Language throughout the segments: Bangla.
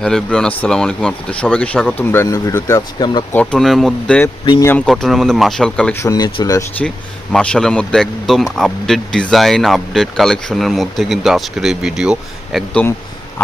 হ্যালো ইব্রান আসসালামু আলাইকুম আপনাদের সবাইকে স্বাগতম ব্র্যান্ড নিউ ভিডিওতে আজকে আমরা কটনের মধ্যে প্রিমিয়াম কটনের মধ্যে মার্শাল কালেকশন নিয়ে চলে আসছি। মার্শালের মধ্যে একদম আপডেট ডিজাইন আপডেট কালেকশনের মধ্যে কিন্তু আজকের এই ভিডিও একদম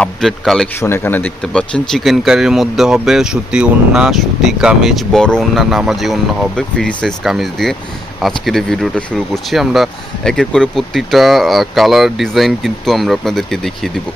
আপডেট কালেকশন এখানে দেখতে পাচ্ছেন। চিকেন কারির মধ্যে হবে, সুতি ওন্না, সুতি কামিজ, বড় ওন্না, নামাজি ওন্না হবে ফ্রি সাইজ কামিজ দিয়ে আজকের এই ভিডিওটা শুরু করছি। আমরা এক এক করে প্রতিটা কালার ডিজাইন কিন্তু আমরা আপনাদেরকে দেখিয়ে দিব।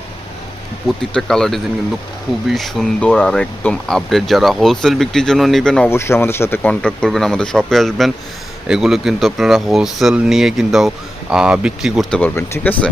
প্রত্যেকটা কালার ডিজাইন কিন্তু খুবই সুন্দর আর একদম আপডেট যারা হোলসেল বিক্রির জন্য নেবেন, অবশ্যই আমাদের সাথে কন্ট্যাক্ট করবেন, আমাদের শপে আসবেন। এগুলো কিন্তু আপনারা হোলসেল নিয়ে কিন্তু বিক্রি করতে পারবেন, ঠিক আছে?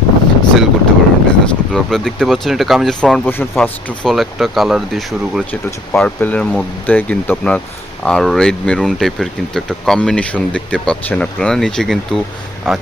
সেল করতে পারবেন বিজনেস করতে পারবেন। আপনারা দেখতে পাচ্ছেন, এটা কামিজের front portion first of all একটা কালার দিয়ে শুরু করেছে। এটা হচ্ছে পার্পেলের মধ্যে কিন্তু আপনার আর রেড মেরুন টাইপের কিন্তু একটা কম্বিনেশন দেখতে পাচ্ছেন আপনারা। নিচে কিন্তু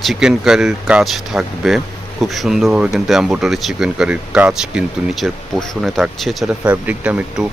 চিকেন কারির কাজ থাকবে। খুব সুন্দরভাবে কিন্তু অ্যাম্বোটারি চিকেন কারির কাজ কিন্তু নিচের পোষণে থাকছে। এছাড়া ফ্যাব্রিকটা আমি একটু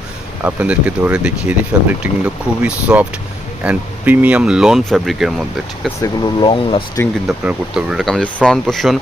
আপনাদেরকে ধরে দেখিয়ে দিই। ফ্যাব্রিকটা কিন্তু খুবই সফট অ্যান্ড প্রিমিয়াম লোন ফ্যাব্রিকের মধ্যে, ঠিক আছে? এগুলো লং লাস্টিং কিন্তু আপনারা করতে পারবেন। এটা আমাদের ফ্রন্ট পোষণ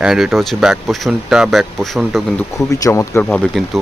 অ্যান্ড এটা হচ্ছে ব্যাক পোর্শনটা ব্যাক পোর্শনটা কিন্তু খুবই চমৎকারভাবে কিন্তু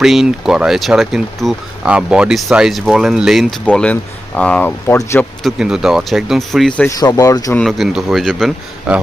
প্রিন্ট করা। এছাড়া কিন্তু বডি সাইজ বলেন লেন্থ বলেন পর্যাপ্ত কিন্তু দেওয়া আছে। একদম ফ্রি সাইজ সবার জন্য কিন্তু হয়ে যাবেন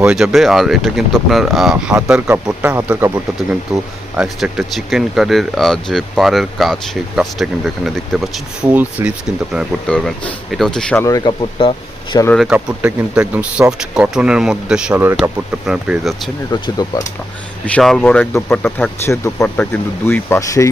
হয়ে যাবে। আর এটা কিন্তু আপনার হাতার কাপড়টা, হাতার কাপড়টাতে কিন্তু এক্সট্রা একটা চিকেন কারের যে পাড়ের কাজ, সেই কাজটা কিন্তু এখানে দেখতে পাচ্ছেন। ফুল স্লিভস কিন্তু আপনারা করতে পারবেন। এটা হচ্ছে শালোয়ারের কাপড়টা শালোয়ারের কাপড়টা কিন্তু একদম সফট কটনের মধ্যে শালোয়ারের কাপড়টা আপনারা পেয়ে যাচ্ছেন। এটা হচ্ছে দোপাট্টা। বিশাল বড় এক দোপাট্টা থাকছে। দোপাট্টা কিন্তু দুই পাশেই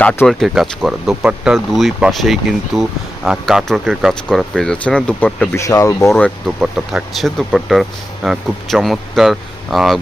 কাটওয়ার্কের কাজ করা। দোপাট্টার দুই পাশেই কিন্তু কাটওয়ার্কের কাজ করা পেয়ে যাচ্ছে না দোপাট্টা বিশাল বড় এক দোপাট্টা থাকছে। দোপাট্টার খুব চমৎকার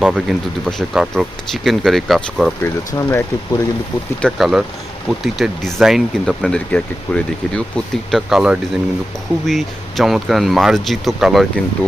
ভাবে কিন্তু দুপাশে কাটওয়ার্ক চিকেন কারি কাজ করা পেয়ে যাচ্ছেন। আমরা এক এক করে কিন্তু প্রতিটা কালার প্রত্যেকটা ডিজাইন কিন্তু আপনাদেরকে এক এক করে দেখিয়ে দিব। প্রত্যেকটা কালার ডিজাইন কিন্তু খুবই চমৎকার মার্জিত কালার কিন্তু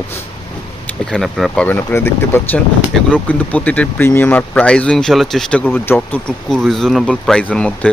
এখানে আপনারা পাবেন। আপনারা দেখতে পাচ্ছেন, এগুলো কিন্তু প্রতিটার প্রিমিয়াম আর প্রাইজও ইনশাল্লাহ চেষ্টা করব যতটুকু রিজনেবল প্রাইজের মধ্যে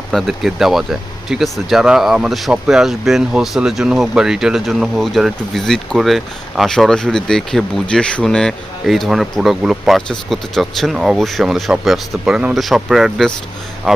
আপনাদেরকে দেওয়া যায়। ঠিক আছে, যারা আমাদের শপে আসবেন হোলসেলের জন্য হোক বা রিটেলের জন্য হোক, যারা একটু ভিজিট করে আর সরাসরি দেখে, বুঝে, শুনে এই ধরনের প্রোডাক্টগুলো পারচেস করতে চাচ্ছেন, অবশ্যই আমাদের শপে আসতে পারেন। আমাদের শপের অ্যাড্রেস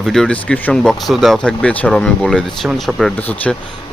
ভিডিও ডিসক্রিপশন বক্সেও দেওয়া থাকবে। এছাড়াও আমি বলে দিচ্ছি, আমাদের শপের অ্যাড্রেস হচ্ছে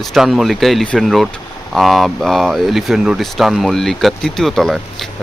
স্টান Mallika elephant road elephant road স্টান মল্লিকা তৃতীয় তলায়।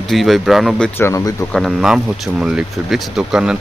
দুই বাই বিরানব্বই, তিরানব্বই, দোকানের নাম হচ্ছে মল্লিক ফেব্রিক্স দোকানের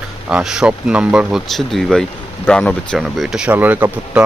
শপ নাম্বার হচ্ছে দুই বাই বিরানব্বই তিরানব্বই এটা সালোয়ারের কাপড়টা,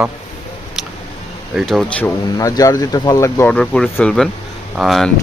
এটা হচ্ছে ওনা যার যেটা ভালো লাগবে অর্ডার করে ফেলবেন। অ্যান্ড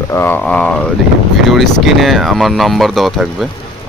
ভিডিওর স্ক্রিনে আমার নাম্বার দেওয়া থাকবে।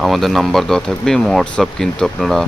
আমাদের নাম্বার দেওয়া থাকবে। এবং হোয়াটসঅ্যাপ কিন্তু আপনারা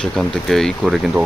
সেখান থেকে ই করে কিন্তু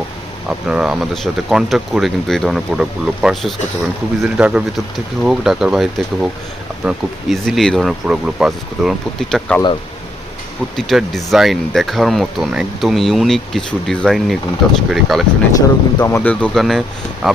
আপনারা আমাদের সাথে কন্ট্যাক্ট করে কিন্তু এই ধরনের প্রোডাক্টগুলো পারচেস করতে পারেন। খুব ইজিলি ঢাকার ভিতর থেকে হোক, ঢাকার বাইরে থেকে হোক, আপনারা খুব ইজিলি এই ধরনের প্রোডাক্টগুলো পারচেস করতে পারেন। প্রত্যেকটা কালার প্রতিটা ডিজাইন দেখার মতন, একদম ইউনিক কিছু ডিজাইন নিয়ে কিন্তু আজকের এই কালেকশন এছাড়াও কিন্তু আমাদের দোকানে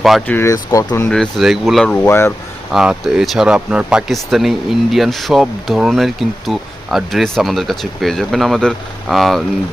party dress cotton dress regular wear এছাড়া আপনার পাকিস্তানি ইন্ডিয়ান সব ধরনের কিন্তু ড্রেস আমাদের কাছে পেয়ে যাবেন। আমাদের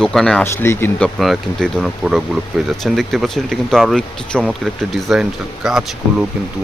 দোকানে আসলেই কিন্তু আপনারা কিন্তু এই ধরনের প্রোডাক্টগুলো পেয়ে যাচ্ছেন। দেখতে পাচ্ছেন এটা কিন্তু আরও একটি চমৎকার একটা ডিজাইন কাজগুলো কিন্তু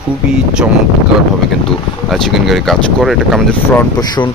খুবই চমৎকারভাবে কিন্তু চিকেন গাড়ি কাজ করে। এটা আমাদের ফ্রন্ট পোর্শন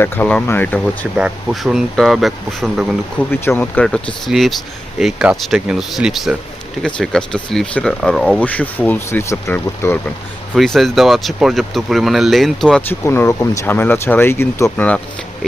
দেখালাম এটা হচ্ছে ব্যাক পোর্শনটা ব্যাক পোর্শনটা কিন্তু খুবই চমৎকার। এটা হচ্ছে স্লিভস এই কাজটা কিন্তু স্লিভসের ঠিক আছে? কাজটা স্লিভসের আর অবশ্যই ফুল স্লিভস আপনারা করতে পারবেন। ফ্রি সাইজ দেওয়া আছে, পর্যাপ্ত পরিমাণে লেন্থও আছে, কোনো রকম ঝামেলা ছাড়াই কিন্তু আপনারা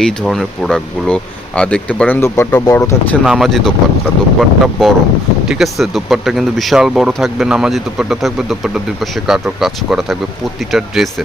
এই ধরনের প্রোডাক্টগুলো আর দেখতে পারেন, দোপাট্টা বড় থাকছে, নামাজি দোপাট্টা। দোপাট্টা বড়, ঠিক আছে? দোপাট্টা কিন্তু বিশাল বড় থাকবে, নামাজি দোপাট্টা থাকবে, দোপাট্টা দুই পাশে কাটো কাজ করা থাকবে প্রতিটা ড্রেসে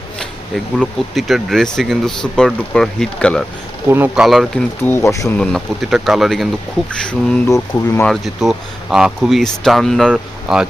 এগুলো প্রতিটা ড্রেসে কিন্তু সুপার ডুপার হিট কালার কোনো কালার কিন্তু অসুন্দর না। প্রতিটা কালারই কিন্তু খুব সুন্দর, খুবই মার্জিত খুবই স্ট্যান্ডার্ড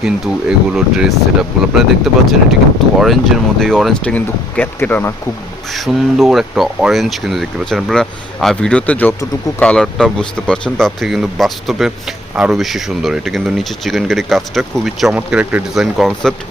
কিন্তু এগুলো ড্রেস সেট আপগুলো আপনারা দেখতে পাচ্ছেন, এটি কিন্তু অরেঞ্জের মধ্যে, এই অরেঞ্জটা কিন্তু ক্যাটকেটা না, খুব সুন্দর একটা অরেঞ্জ কিন্তু দেখতে পাচ্ছেন। আপনারা ভিডিওতে যতটুকু কালারটা বুঝতে পারছেন, তার থেকে কিন্তু বাস্তবে আরও বেশি সুন্দর। এটা কিন্তু নিচে চিকেন কারি কাজটা খুবই চমৎকার একটা ডিজাইন কনসেপ্ট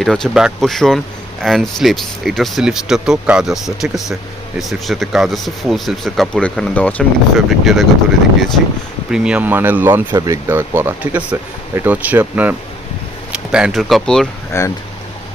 এটা হচ্ছে ব্যাক পোর্শন অ্যান্ড স্লিপস এটার স্লিপসটা তো কাজ আছে, ঠিক আছে? এই স্লিপসটাতে কাজ আছে ফুল স্লিপসের কাপড় এখানে দেওয়া আছে। আমি কিন্তু ফ্যাব্রিকটা আগে ধরে দেখিয়েছি। প্রিমিয়াম মানে লন ফ্যাব্রিক দেওয়া করা, ঠিক আছে? এটা হচ্ছে আপনার প্যান্টের কাপড় অ্যান্ড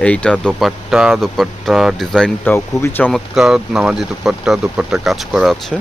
এইটা দোপাট্টা দোপাট্টা ডিজাইনটাও খুবই চমৎকার। নামাজি দোপাট্টা দোপাট্টা কাজ করা আছে।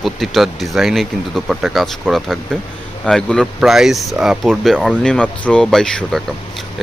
প্রতিটা ডিজাইনে কিন্তু দোপাট্টা কাজ করা থাকবে। এগুলোর প্রাইস পড়বে অনলি মাত্র বাইশশো টাকা।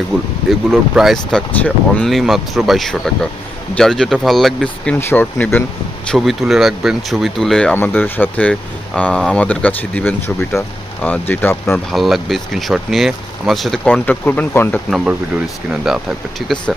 এগুলো, এগুলোর প্রাইস থাকছে অনলি মাত্র বাইশশো টাকা। যার যেটা ভালো লাগবে স্ক্রিনশট নেবেন, ছবি তুলে রাখবেন, ছবি তুলে আমাদের সাথে আমাদের কাছে দিবেন ছবিটা যেটা আপনার ভালো লাগবে স্ক্রিনশট নিয়ে। আমাদের সাথে কন্ট্যাক্ট করবেন কন্ট্যাক্ট নাম্বার ভিডিওর স্ক্রিনে দেওয়া থাকবে, ঠিক আছে?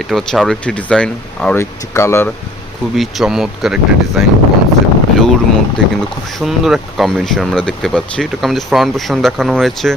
এটা হচ্ছে আরও একটি ডিজাইন আরও একটি কালার খুবই চমৎকার একটা ডিজাইন কনসেপ্ট ব্লুর মধ্যে কিন্তু খুব সুন্দর একটা কম্বিনেশন আমরা দেখতে পাচ্ছি। এটাকে আমাদের ফ্রন্ট পোর্শন দেখানো হয়েছে।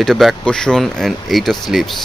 এটা ব্যাক পোর্শন অ্যান্ড এইটা স্লিপস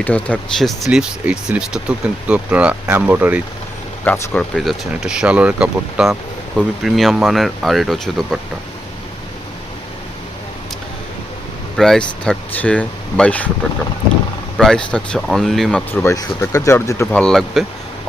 এটা থাকছে স্লিপস এই স্লিপসটাতেও কিন্তু আপনারা এম্বয়ডারি কাজ করা পেয়ে যাচ্ছেন। এটা শালোয়ারের কাপড়টা খুবই প্রিমিয়াম মানের আর এটা হচ্ছে দোপাট্টা। প্রাইস থাকছে বাইশশো টাকা। প্রাইস থাকছে অনলি মাত্র বাইশশো টাকা। যার যেটা ভালো লাগবে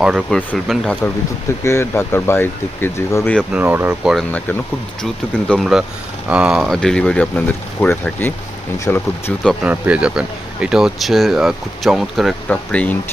অর্ডার করে ফেলবেন। ঢাকার ভিতর থেকে, ঢাকার বাইরে থেকে যেভাবেই আপনারা অর্ডার করেন না কেন, খুব দ্রুত কিন্তু আমরা ডেলিভারি আপনাদের করে থাকি। ইনশাল্লাহ খুব দ্রুত আপনারা পেয়ে যাবেন। এটা হচ্ছে খুব চমৎকার একটা প্রিন্ট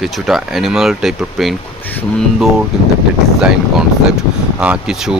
কিছুটা অ্যানিমাল টাইপের প্রিন্ট খুব সুন্দর কিন্তু একটা ডিজাইন কনসেপ্ট কিছু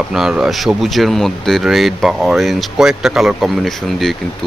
আপনার সবুজের মধ্যে রেড বা অরেঞ্জ কয়েকটা কালার কম্বিনেশন দিয়ে কিন্তু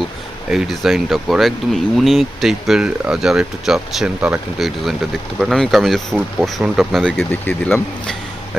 এই ডিজাইনটা করা। একদম ইউনিক টাইপের যারা একটু চাচ্ছেন তারা কিন্তু এই ডিজাইনটা দেখতে পারেন। আমি কামিজের ফুল পোর্শনটা আপনাদেরকে দেখিয়ে দিলাম।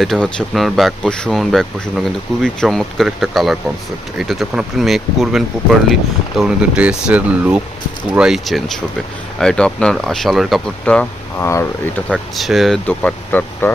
এটা হচ্ছে আপনার ব্যাক পোর্শন ব্যাক পোর্শনটা কিন্তু খুবই চমৎকার একটা কালার কনসেপ্ট এটা যখন আপনি মেক করবেন প্রপারলি তখন কিন্তু ড্রেসের লুক পুরাই চেঞ্জ হবে। আর এটা আপনার শালের কাপড়টা, আর এটা থাকছে দোপাট্টাটা।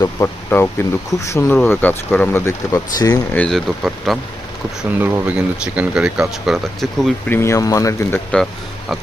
দোপাট্টাও কিন্তু খুব সুন্দরভাবে কাজ করা, আমরা দেখতে পাচ্ছি। এই যে দোপাট্টা, খুব সুন্দরভাবে কিন্তু চিকেন কারি কাজ করা থাকছে। খুবই প্রিমিয়াম মানের কিন্তু একটা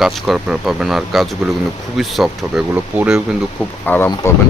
কাজ করা আপনারা পাবেন। আর কাজগুলো কিন্তু খুবই সফট হবে। এগুলো পরেও কিন্তু খুব আরাম পাবেন।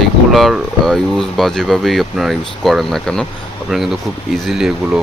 রেগুলার ইউজ বা যেভাবেই আপনারা ইউজ করেন না কেন, আপনারা কিন্তু খুব ইজিলি এগুলো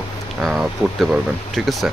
পরতে পারবেন, ঠিক আছে?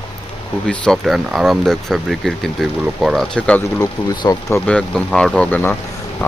খুবই সফট অ্যান্ড আরামদায়ক ফ্যাব্রিকের কিন্তু এগুলো করা আছে। কাজগুলো খুবই সফট হবে, একদম হার্ড হবে না।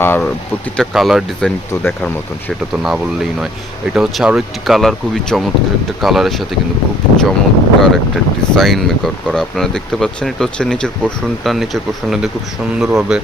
আর প্রতিটা কালার ডিজাইন তো দেখার মতন, সেটা তো না বললেই নয়। এটা হচ্ছে আরও একটি কালার খুবই চমৎকার একটা কালারের সাথে কিন্তু খুব চমৎকার একটা ডিজাইন মেকআউট করা। আপনারা দেখতে পাচ্ছেন, এটা হচ্ছে নিচের পোর্শনটা নিচের পোর্শনটা খুব সুন্দরভাবে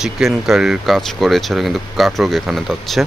চিকেন কারির কাজ করে। এছাড়া কিন্তু কাটরক এখানে যাচ্ছে।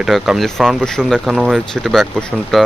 এটা কামিজের ফ্রন্ট পোর্শন দেখানো হয়েছে, এটা ব্যাক পোর্শনটা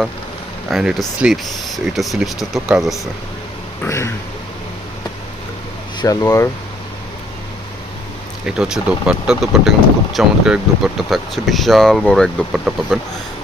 অ্যান্ড এটা স্লিপস এটা স্লিপসটা তো কাজ আছে। সালোয়ার। এটা হচ্ছে দোপাট্টা। দোপাট্টা কিন্তু খুব চমৎকার এক দোপাট্টা থাকছে। বিশাল বড় এক দোপাট্টা পাবেন।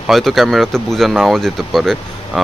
হয়তো ক্যামেরাতে বোঝা নাও যেতে পারে।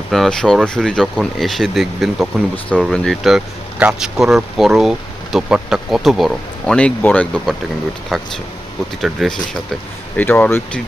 আপনারা সরাসরি যখন এসে দেখবেন, তখনই বুঝতে পারবেন যে এটার কাজ করার পরেও দোপাট্টা কত বড়। অনেক বড় এক দোপাট্টা কিন্তু এটা থাকছে প্রতিটা ড্রেসের সাথে। এটা আরও একটি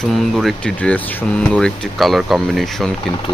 সুন্দর একটি ড্রেস, সুন্দর একটি কালার কম্বিনেশন কিন্তু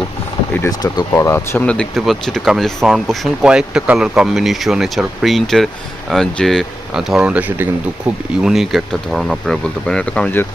এই ড্রেসটা তো করা আছে। আমরা দেখতে পাচ্ছি এটা কামিজের ফ্রন্ট পোর্শন কয়েকটা কালার কম্বিনেশন, এছাড়া প্রিন্টের যে ধরনটা সেটা কিন্তু খুব ইউনিক একটা ধরন আপনারা বলতে পারেন। এটা কামিজের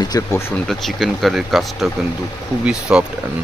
নিচের পোর্শনটা চিকেন কারির কাজটাও কিন্তু খুবই সফট অ্যান্ড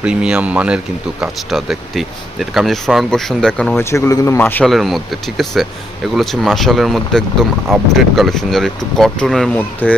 প্রিমিয়াম মানের কিন্তু কাজটা দেখতে এটা কামিজের ফ্রন্ট পোর্শন দেখানো হয়েছে, এগুলো কিন্তু মাশালের মধ্যে, ঠিক আছে? এগুলো হচ্ছে মাশালের মধ্যে একদম আপডেট কালেকশন যারা একটু কটনের মধ্যে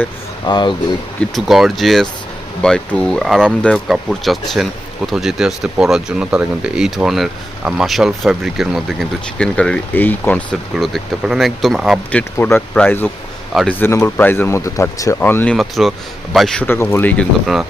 একটু গর্জিয়াস বা একটু আরামদায়ক কাপড় চাচ্ছেন কোথাও যেতে আসতে পরার জন্য, তারা কিন্তু এই ধরনের মাশাল ফ্যাব্রিকের মধ্যে কিন্তু চিকেন কারির এই কনসেপ্টগুলো দেখতে পারেন। একদম আপডেট প্রোডাক্ট প্রাইসও আর রিজনেবল প্রাইসের মধ্যে থাকছে। অনলি মাত্র বাইশশো টাকা হলেই কিন্তু আপনারা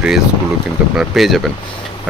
ড্রেসগুলো কিন্তু আপনারা পেয়ে যাবেন।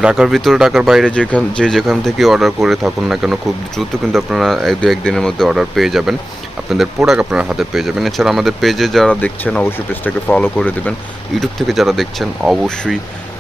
ঢাকার ভিতরে, ঢাকার বাইরে যেখান যে যেখান থেকে অর্ডার করে থাকুন না কেন, খুব দ্রুত কিন্তু আপনারা এক দু একদিনের মধ্যে অর্ডার পেয়ে যাবেন। আপনাদের প্রোডাক্ট আপনার হাতে পেয়ে যাবেন। এছাড়া আমাদের পেজে যারা দেখছেন, অবশ্যই পেজটাকে ফলো করে দেবেন। ইউটিউব থেকে যারা দেখছেন, অবশ্যই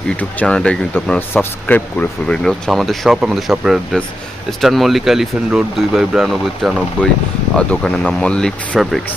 ইউটিউব চ্যানেলটাকে কিন্তু আপনারা সাবস্ক্রাইব করে ফেলবেন। এটা হচ্ছে আমাদের শপ আমাদের শপের address eastern Mallik elephant road দুই বাই বিরানব্বই, তিরানব্বই আর দোকানের নাম মল্লিক ফ্যাব্রিক্স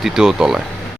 তৃতীয় তলায়।